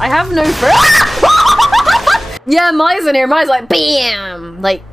I have no friends. yeah, Mai's in here. Mai's like, BAM! Like,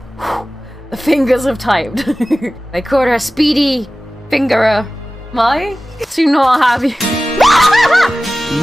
the fingers have typed. I called her Speedy Fingerer. Mai? Do not have you.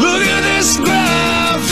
Look at this graph.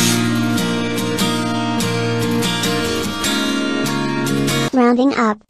Rounding up.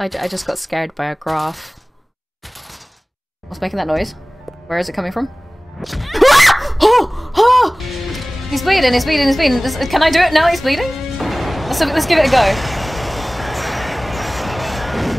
I, I just got scared by a graph. What's making that noise? Where is it coming from? oh! Oh! He's bleeding, he's bleeding, he's bleeding. This, can I do it now he's bleeding? Let's, let's give it a go.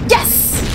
Yes!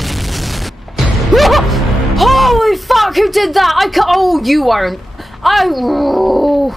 Holy fuck, who did that? I ca- Oh, you weren't. I- oh.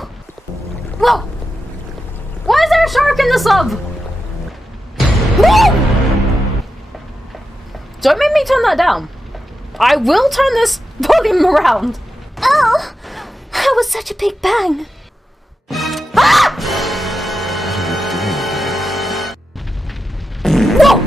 Whoa! Why is there a shark in the sub? Don't make me turn that down. I will turn this volume around. Oh! That was such a big bang! Ah! Whoa!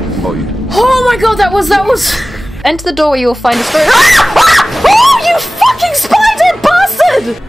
Oh my god, that was that was. Enter the door where you will find a story. Ah! Ah! Oh, you fucking spider bastard!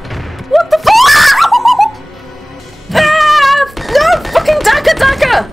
What the fuck? ah! No, fucking daka daka!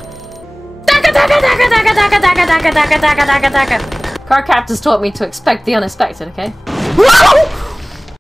Daka daka daka daka daka daka daka daka daka daka Car captors taught me to expect the unexpected. Okay. Whoa!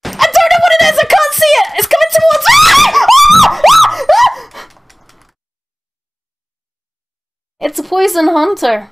I don't know what it is. I can't see it. It's coming towards me. It's a poison hunter.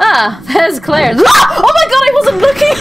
Ah, there's Claire. Oh my god, I wasn't looking!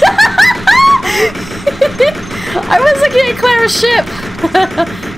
I was looking at Claire's ship!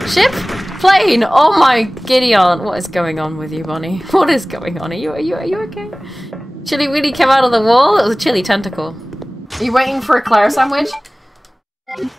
ship? Plane! Oh my Gideon! What is going on with you, Bonnie? What is going on? Are you, are you, are you okay? Chili Willy came out of the wall? It was a chili tentacle. Are you waiting for a Claire sandwich? I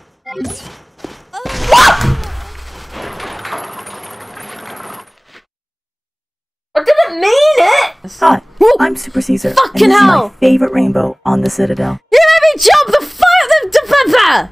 didn't mean it! Hi, I'm Super Caesar. Fucking and this hell! is my favorite rainbow on the Citadel. You made me jump the fire the, the, the, the.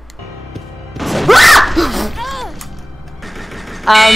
Um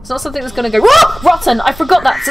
It's not something that's gonna go rotten, I forgot that. So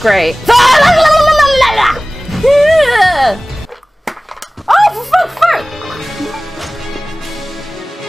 Great. Oh, fuck, fuck!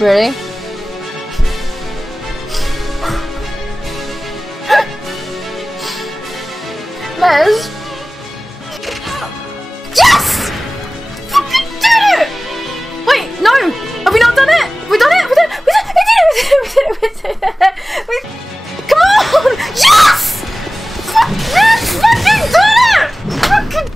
Ready?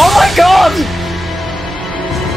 Oh my god!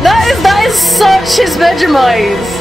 That is that is such his Vegemite!